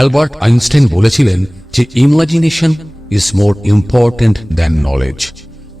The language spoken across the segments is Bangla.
অ্যালবার্ট আইনস্টাইন বলেছিলেন যে imagination is more important than knowledge.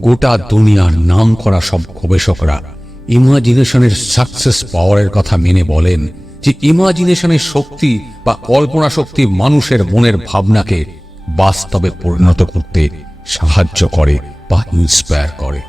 গোটা দুনিয়ার নাম করা সব গবেষকরা ইমাজিনেশনের সাকসেস পাওয়ারের কথা মেনে বলেন যে ইমাজিনেশনের শক্তি বা কল্পনা শক্তি মানুষের মনের ভাবনাকে বাস্তবে পরিণত করতে সাহায্য করে বা ইন্সপায়ার করে।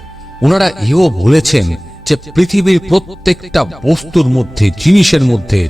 ওনারা এও বলেছেন যে পৃথিবীর প্রত্যেকটা বস্তুর মধ্যে, জিনিসের মধ্যে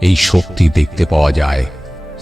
এই শক্তি দেখতে পাওয়া যায়।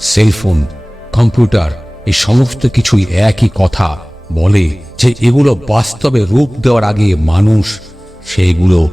সেলফোন, কম্পিউটার, এই সমস্ত কিছুই একই কথা বলে যে এগুলো বাস্তবে রূপ দেওয়ার আগে মানুষ সেইগুলো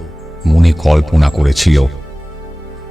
মনে কল্পনা করেছিল।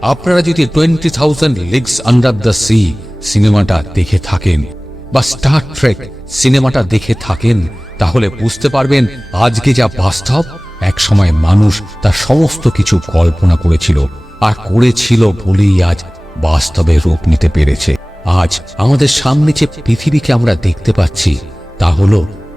আপনারা যদি twenty thousand leagues under the sea সিনেমাটা দেখে থাকেন বা স্টার ট্রেক সিনেমাটা দেখে থাকেন, তাহলে বুঝতে পারবেন আজকে যা বাস্তব, এক সময় মানুষ তার সমস্ত কিছু কল্পনা করেছিল আর করেছিল বলেই আজ বাস্তবে রূপ নিতে পেরেছে। আজ আমাদের সামনে যে পৃথিবীকে আমরা দেখতে পাচ্ছি, তা হল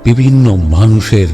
বিভিন্ন মানুষের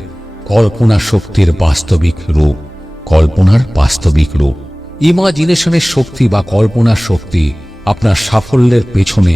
কল্পনা শক্তির বাস্তবিক রূপ, কল্পনার বাস্তবিক রূপ। ইমাজিনেশনের শক্তি বা কল্পনার শক্তি আপনার সাফল্যের পেছনে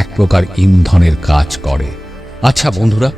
এক প্রকার ইন্ধনের কাজ করে। আচ্ছা বন্ধুরা,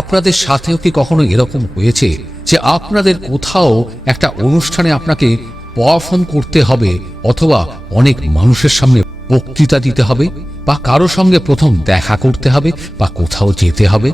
আপনাদের সাথেও কি কখনো এরকম হয়েছে যে আপনাদের কোথাও একটা অনুষ্ঠানে আপনাকে পারফর্ম করতে হবে অথবা অনেক মানুষের সামনে বক্তৃতা দিতে হবে? বা কারও সঙ্গে প্রথম দেখা করতে হবে বা কোথাও যেতে হবে।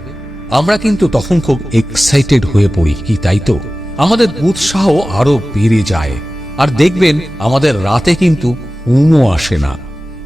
আমরা কিন্তু তখন খুব এক্সাইটেড হয়ে পড়ি, কি তাই তো? আমাদের উৎসাহ আরও বেড়ে যায়। আর দেখবেন, আমাদের রাতে কিন্তু ঘুমও আসে না।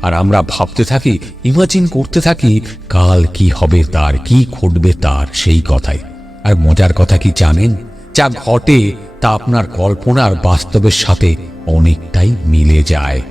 আর আমরা ভাবতে থাকি ইমাজিন করতে থাকি, কাল কি হবে তার, কি ঘটবে তার, সেই কথাই। আর মজার কথা কি জানেন? যা ঘটে, তা আপনার কল্পনার বাস্তবের সাথে অনেকটাই মিলে যায়।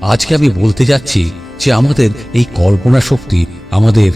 আজকে আমি বলতে যাচ্ছি যে আমাদের এই কল্পনা শক্তি আমাদের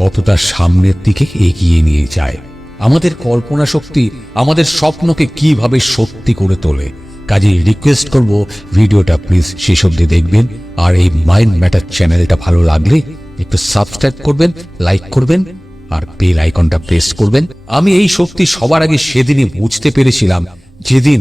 কতটা সামনের দিকে এগিয়ে নিয়ে যায়। আমাদের কল্পনা শক্তি আমাদের স্বপ্নকে কীভাবে সত্যি করে তোলে। কাজে রিকোয়েস্ট করব, ভিডিওটা প্লিজ শেষ অব্দি দেখবেন। আর এই মাইন্ড ম্যাটার চ্যানেলটা ভালো লাগলে একটু সাবস্ক্রাইব করবেন লাইক করবেন, আর বেল আইকনটা প্রেস করবেন। আমি এই শক্তি সবার আগে সেদিনই বুঝতে পেরেছিলাম, যেদিন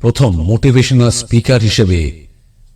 প্রথম মোটিভেশনাল স্পিকার হিসেবে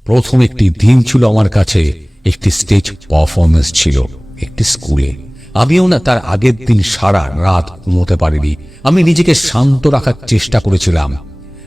প্রথম একটি দিন ছিল আমার কাছে। একটি স্টেজ পারফরমেন্স ছিল, একটি স্কুলে আমিও না তার আগের দিন সারা রাত ঘুমোতে পারিনি। আমি নিজেকে শান্ত রাখার চেষ্টা করেছিলাম।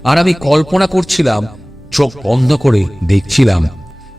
আর আমি কল্পনা করছিলাম, চোখ বন্ধ করে দেখছিলাম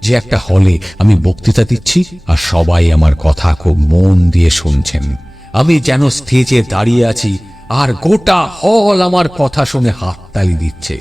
যে একটা হলে আমি বক্তৃতা দিচ্ছি আর সবাই আমার কথা খুব মন দিয়ে শুনছেন। আমি যেন স্টেজে দাঁড়িয়ে আছি আর গোটা হল আমার কথা শুনে হাততালি দিচ্ছে।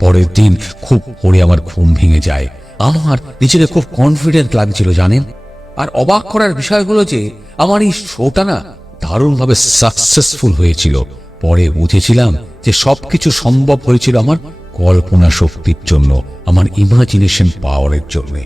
পরের দিন খুব পরে আমার ঘুম ভেঙে যায়। আমার নিজেকে খুব কনফিডেন্ট লাগছিল, জানেন? আর অবাক করার বিষয় হলো যে, আমার এই শোটা না দারুণভাবে সাকসেসফুল হয়েছিল। পরে বুঝেছিলাম যে সবকিছু সম্ভব হয়েছিল আমার কল্পনা শক্তির জন্য, আমার ইমাজিনেশন পাওয়ারের জন্য।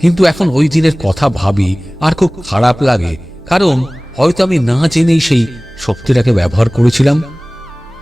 কিন্তু এখন ওই দিনের কথা ভাবি, আর খুব খারাপ লাগে, কারণ হয়তো আমি না জেনেই সেই শক্তিটাকে ব্যবহার করেছিলাম।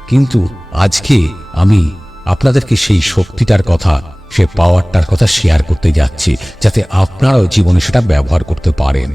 কিন্তু আজকে আমি আপনাদেরকে সেই শক্তিটার কথা সে পাওয়ারটার কথা শেয়ার করতে যাচ্ছি, যাতে আপনারাও জীবনে সেটা ব্যবহার করতে পারেন।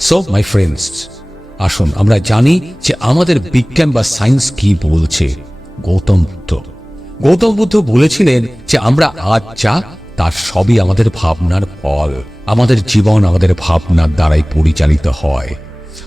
সো মাই ফ্রেন্ডস আসুন, আমরা জানি যে আমাদের বিজ্ঞান বা সায়েন্স কি বলছে। গৌতম বুদ্ধ। গৌতম বুদ্ধ বলেছিলেন যে আমরা আজ যা, তার সবই আমাদের ভাবনার ফল। আমাদের জীবন আমাদের ভাবনার দ্বারাই পরিচালিত হয়।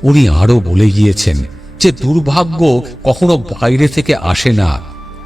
উনি আরও বলে গিয়েছেন যে দুর্ভাগ্য কখনো বাইরে থেকে আসে না,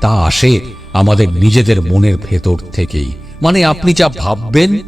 তা আসে আমাদের নিজেদের মনের ভেতর থেকেই। মানে আপনি যা ভাববেন,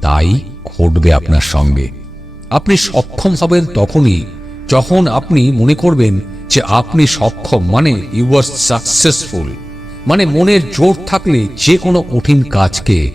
তাই ঘটবে আপনার সঙ্গে। আপনি সক্ষম হবেন তখনই, যখন আপনি মনে করবেন যে আপনি সক্ষম মানে ইউ আর সাকসেসফুল মানে মনের জোর থাকলে যে কোনো কঠিন কাজকে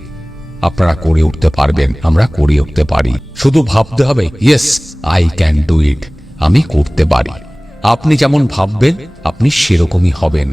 আপনারা করে উঠতে পারবেন, আমরা করে উঠতে পারি। শুধু ভাবতে হবে yes I can do it আমি করতে পারি। আপনি যেমন ভাববেন, আপনি সেরকমই হবেন।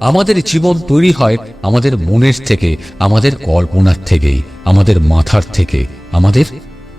আমাদের জীবন তৈরি হয় আমাদের মনের থেকে, আমাদের কল্পনার থেকে, আমাদের মাথার থেকে, আমাদের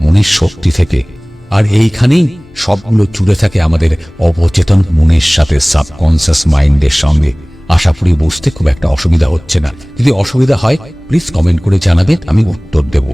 মনের শক্তি থেকে। আর এইখানেই সবগুলো জুড়ে থাকে আমাদের অবচেতন মনের সাথে সাবকনসিয়াস মাইন্ডের সঙ্গে। আশা করি বুঝতে খুব একটা অসুবিধা হচ্ছে না। যদি অসুবিধা হয় প্লিজ কমেন্ট করে জানাবেন, আমি উত্তর দেব।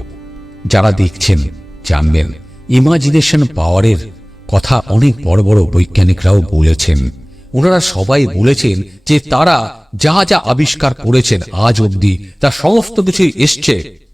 যারা দেখছেন, জানবেন। ইমাজিনেশন পাওয়ারের কথা অনেক বড় বড় বৈজ্ঞানিকরাও বলেছেন। ওনারা সবাই বলেছেন যে তারা যা যা আবিষ্কার করেছেন আজ অবধি, তা সমস্ত কিছুই এসছে।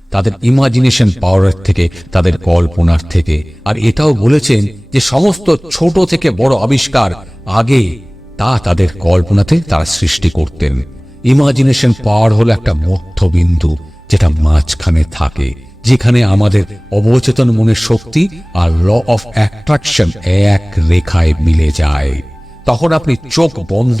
তাদের ইমাজিনেশন পাওয়ারের থেকে, তাদের কল্পনার থেকে। আর এটাও বলেছেন যে সমস্ত ছোট থেকে বড় আবিষ্কার আগে তা তাদের কল্পনাতে তারা সৃষ্টি করতেন। ইমাজিনেশন পাওয়ার হলো একটা মধ্যবিন্দু, যেটা মাঝখানে থাকে, যেখানে আমাদের অবচেতন মনের শক্তি আর ল অফ অ্যাট্রাকশন এক রেখায় মিলে যায়। তখন আপনি চোখ বন্ধ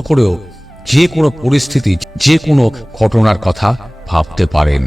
করেও যে কোনো পরিস্থিতি, যে কোনো ঘটনার কথা ভাবতে পারেন।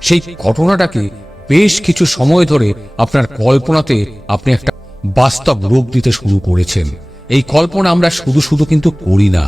সেই ঘটনাটাকে বেশ কিছু সময় ধরে আপনার কল্পনাতে আপনি একটা বাস্তব রূপ দিতে শুরু করেছেন। এই কল্পনা আমরা শুধু শুধু কিন্তু করি না,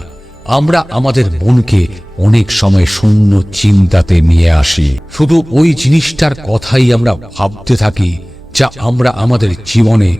আমরা আমাদের মনকে অনেক সময় শূন্য চিন্তাতে নিয়ে আসি। শুধু ওই জিনিসটার কথাই আমরা ভাবতে থাকি, যা আমরা আমাদের জীবনে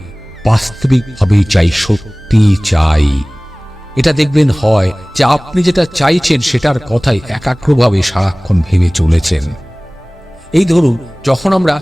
বাস্তবিকভাবেই চাই সত্যি চাই। এটা দেখবেন হয় যে আপনি যেটা চাইছেন সেটার কথাই একাগ্রভাবে সারাক্ষণ ভেবে চলেছেন। এই ধরুন, যখন আমরা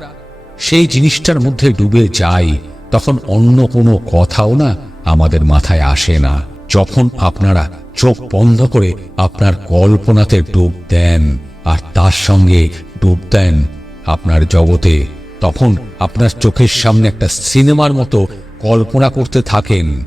সেই জিনিসটার মধ্যে ডুবে যাই, তখন অন্য কোনো কথাও না আমাদের মাথায় আসে না। যখন আপনারা চোখ বন্ধ করে আপনার কল্পনাতে ডুব দেন আর তার সঙ্গে ডুব দেন আপনার জগতে, তখন আপনার চোখের সামনে একটা সিনেমার মতো কল্পনা করতে থাকেন।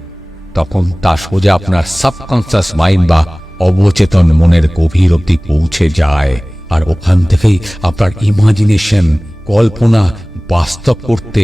তখন তা সোজা আপনার সাবকনসিয়াস মাইন্ড বা অবচেতন মনের গভীর অব্দি পৌঁছে যায়। আর ওখান থেকেই আপনার ইমাজিনেশন কল্পনা বাস্তব করতে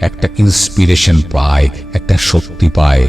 একটা ইন্সপিরেশন পায়, একটা শক্তি পায়।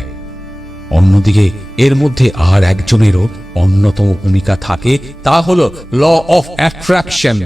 অন্যদিকে এর মধ্যে আর একজনেরও অন্যতম ভূমিকা থাকে, তা হলো ল অফ অ্যাট্রাকশন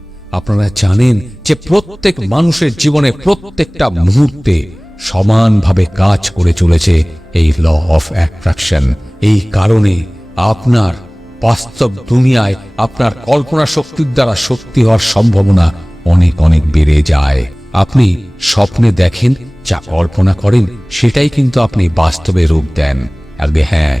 আপনারা জানেন যে প্রত্যেক মানুষের জীবনে প্রত্যেকটা মুহূর্তে সমানভাবে কাজ করে চলেছে এই ল অফ অ্যাট্রাকশন এই কারণে আপনার বাস্তব দুনিয়ায় আপনার কল্পনা শক্তির দ্বারা সত্যি হওয়ার সম্ভাবনা অনেক অনেক বেড়ে যায়। আপনি স্বপ্নে দেখেন, যা কল্পনা করেন, সেটাই কিন্তু আপনি বাস্তবে রূপ দেন। আগে হ্যাঁ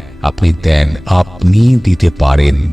আপনি দেন, আপনি দিতে পারেন।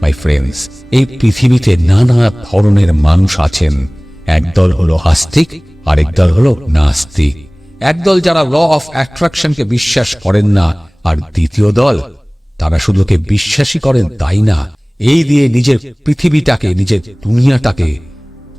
মাই ফ্রেন্ডস এই পৃথিবীতে নানা ধরনের মানুষ আছেন। একদল হলো আস্তিক আরেক দল হলো নাস্তিক। একদল যারা ল অফ অ্যাট্রাকশনকে বিশ্বাস করেন না, আর দ্বিতীয় দল, তারা শুধুকে বিশ্বাসী করেন তাই না। এই দিয়ে নিজের পৃথিবীটাকে, নিজের দুনিয়াটাকে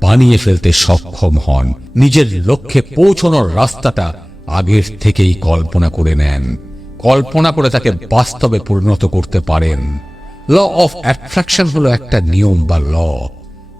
বানিয়ে ফেলতে সক্ষম হন। নিজের লক্ষ্যে পৌঁছানোর রাস্তাটা আগের থেকেই কল্পনা করে নেন। কল্পনা করে তাকে বাস্তবে পরিণত করতে পারেন। ল অফ অ্যাট্রাকশন হলো একটা নিয়ম বা ল।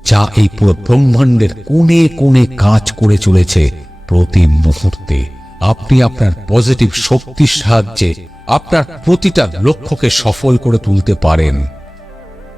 যা এই পুরো ব্রহ্মাণ্ডের কোণে কোণে কাজ করে চলেছে প্রতি মুহূর্তে। আপনি আপনার পজিটিভ শক্তির সাহায্যে আপনার প্রতিটা লক্ষ্যকে সফল করে তুলতে পারেন।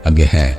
আগে হ্যাঁ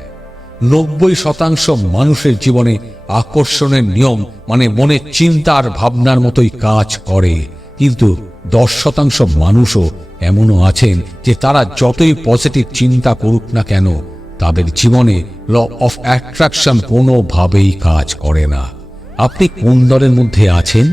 নব্বই শতাংশ মানুষের জীবনে আকর্ষণের নিয়ম মানে মনের চিন্তা আর ভাবনার মতোই কাজ করে। কিন্তু দশ শতাংশ মানুষও এমনও আছেন যে তারা যতই পজিটিভ চিন্তা করুক না কেন তাদের জীবনে ল অফ অ্যাট্রাকশন কোনোভাবেই কাজ করে না। আপনি কোন দলের মধ্যে আছেন?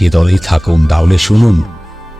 যে দলেই থাকুন, তাহলে শুনুন,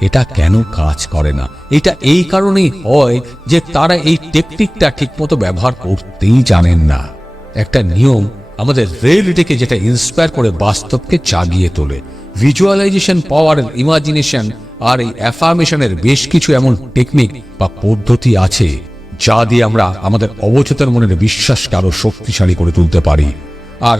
এটা কেন কাজ করে না? এটা এই কারণেই হয় যে তারা এই টেকনিকটা ঠিকমতো ব্যবহার করতেই জানেন না। একটা নিয়ম আমাদের রিয়েলিটিকে যেটা ইন্সপায়ার করে বাস্তবকে জাগিয়ে তোলে। ভিজুয়ালাইজেশন পাওয়ার ইমাজিনেশন আর এই অ্যাফার্মেশনের বেশ কিছু এমন টেকনিক বা পদ্ধতি আছে। যা দিয়ে আমরা আমাদের অবচেতন মনের বিশ্বাসকে আরও শক্তিশালী করে তুলতে পারি। আর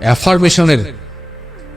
অ্যাফার্মেশনের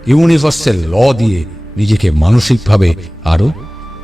ইউনিভার্সাল ল দিয়ে নিজেকে মানসিকভাবে আরও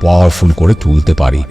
পাওয়ারফুল করে তুলতে পারি।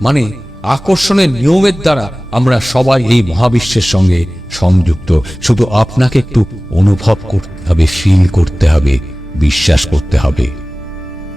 মানে আকর্ষণের নিয়মের দ্বারা আমরা সবাই এই মহাবিশ্বের সঙ্গে সংযুক্ত। শুধু আপনাকে একটু অনুভব করতে হবে ফিল করতে হবে, বিশ্বাস করতে হবে।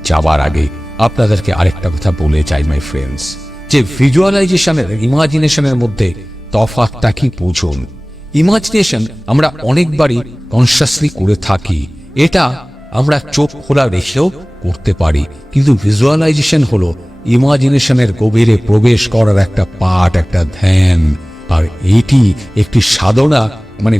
যাবার আগে আপনাদেরকে আরেকটা কথা বলে চাই মাই ফ্রেন্ডস যে ভিজুয়ালাইজেশনের ইমাজিনেশনের মধ্যে তফাৎটা কি বুঝুন? ইমাজিনেশন আমরা অনেকবারই কনসিয়াসলি করে থাকি। এটা আমরা চোখ খোলা রেখেও করতে পারি। কিন্তু ভিজুয়ালাইজেশন হলো ইমাজিনেশনের গভীরে প্রবেশ করার একটা পাঠ, একটা ধ্যান। আর এটি একটি সাধনা মানে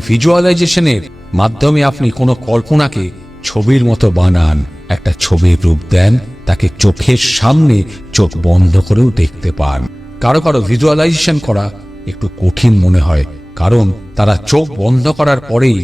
ভিজুয়ালাইজেশনের মাধ্যমে আপনি কোনো কল্পনাকে ছবির মতো বানান। একটা ছবির রূপ দেন, তাকে চোখের সামনে চোখ বন্ধ করেও দেখতে পান। কারও কারও ভিজুয়ালাইজেশন করা একটু কঠিন মনে হয়, কারণ তারা চোখ বন্ধ করার পরেই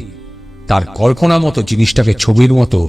তার কল্পনা মতো জিনিসটাকে ছবির মতো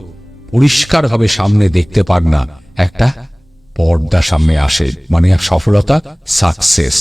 পরিষ্কারভাবে সামনে দেখতে পান না। একটা পর্দা সামনে আসে মানে এক সফলতা সাকসেস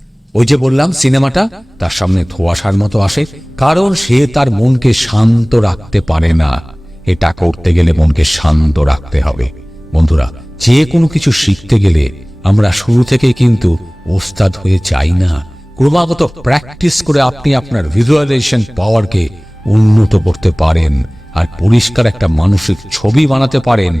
ওই যে বললাম, সিনেমাটা তার সামনে ধোয়াশার মতো আসে, কারণ সে তার মনকে শান্ত রাখতে পারে না। এটা করতে গেলে মনকে শান্ত রাখতে হবে। বন্ধুরা যে কোনো কিছু শিখতে গেলে আমরা শুরু থেকে কিন্তু ওস্তাদ হয়ে চাই না। ক্রমাগত প্র্যাকটিস করে আপনি আপনার ভিজুয়ালাইজেশন পাওয়ারকে উন্নত করতে পারেন আর পরিষ্কার একটা মানসিক ছবি বানাতে পারেন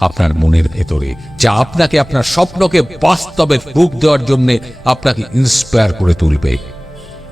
আপনার মনের ভেতরে, যা আপনাকে আপনার স্বপ্নকে বাস্তবে রূপ দেওয়ার জন্য আপনাকে ইন্সপায়ার করে তুলবে।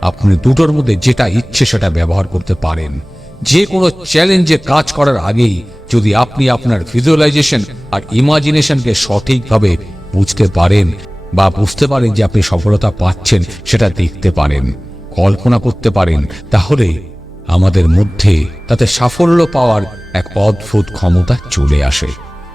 আপনি দুটোর মধ্যে যেটা ইচ্ছে সেটা ব্যবহার করতে পারেন। যে কোনো চ্যালেঞ্জে কাজ করার আগেই যদি আপনি আপনার ভিজুয়ালাইজেশন আর ইমাজিনেশনকে সঠিকভাবে বুঝতে পারেন বা বুঝতে পারেন যে আপনি সফলতা পাচ্ছেন, সেটা দেখতে পারেন, কল্পনা করতে পারেন, তাহলে আমাদের মধ্যে তাতে সাফল্য পাওয়ার এক অদ্ভুত ক্ষমতা চলে আসে।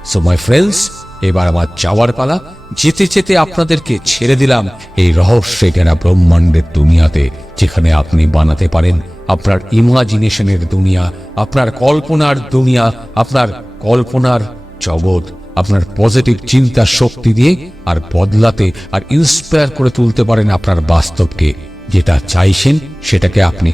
সো মাই ফ্রেন্ডস এবার আমার যাওয়ার পালা। যেতে যেতে আপনাদেরকে ছেড়ে দিলাম এই রহস্যে কেনা ব্রহ্মাণ্ডের দুনিয়াতে, যেখানে আপনি বানাতে পারেন আপনার ইমাজিনেশনের দুনিয়া, আপনার কল্পনার দুনিয়া, আপনার কল্পনার জগৎ, আপনার পজিটিভ চিন্তার শক্তি দিয়ে আর বদলাতে আর ইন্সপায়ার করে তুলতে পারেন আপনার বাস্তবকে। যেটা চাইছেন সেটাকে আপনি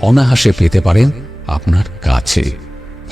অনাহাসে পেতে পারেন আপনার কাছে।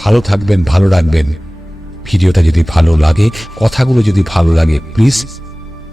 ভালো থাকবেন, ভালো রাখবেন। ভিডিওটা যদি ভালো লাগে, কথাগুলো যদি ভালো লাগে প্লিজ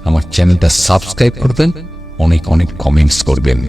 আমার চ্যানেলটা সাবস্ক্রাইব করবেন, অনেক অনেক কমেন্টস করবেন।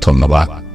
ধন্যবাদ।